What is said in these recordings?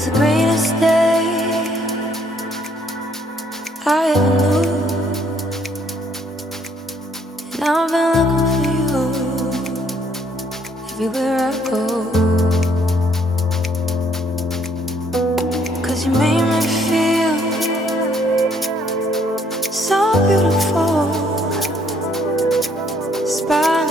was the greatest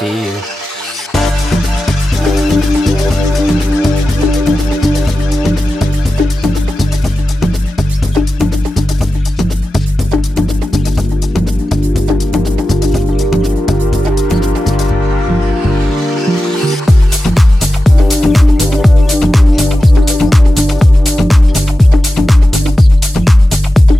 see you.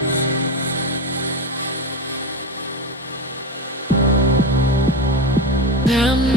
Let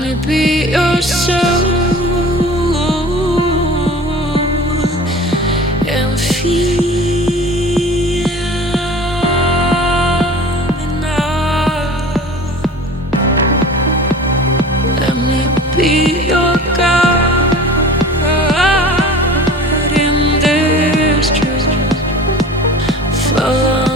me be your show.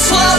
Explode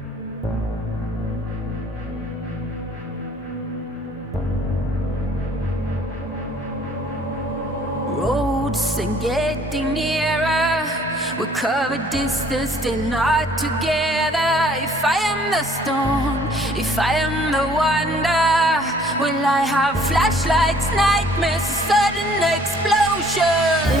distance, still not together. If I am the storm, if I am the wonder, will I have flashlights, nightmares, sudden explosion?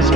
Let's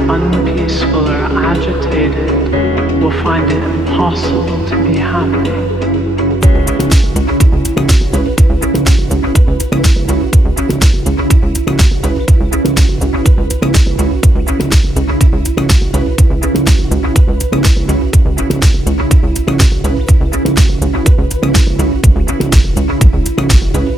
or agitated, we'll find it impossible to be so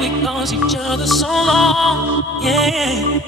we caused each other so long. Yeah.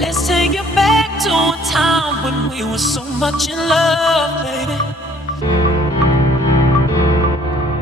Let's take it back to a time when we were so much in love, baby.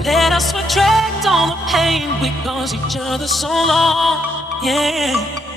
Let us retract all the pain we caused each other so long. Yeah.